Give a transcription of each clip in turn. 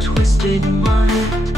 twisted mind.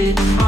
didn't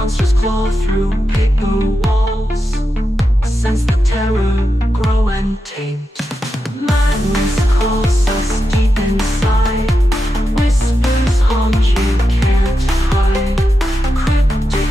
monsters claw through paper walls. Sense the terror grow and taint. Madness calls us deep inside. Whispers haunt you can't hide. Cryptic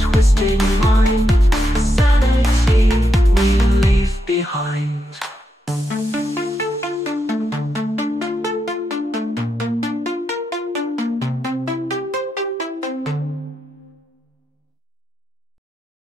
twisting mind. Sanity we leave behind.